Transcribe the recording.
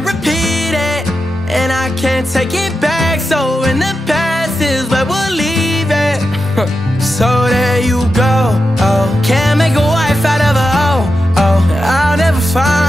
can't repeat it And I can't take it back. So in the past is where we'll leave it. So there you go, oh Can't make a wife out of a oh, oh I'll never find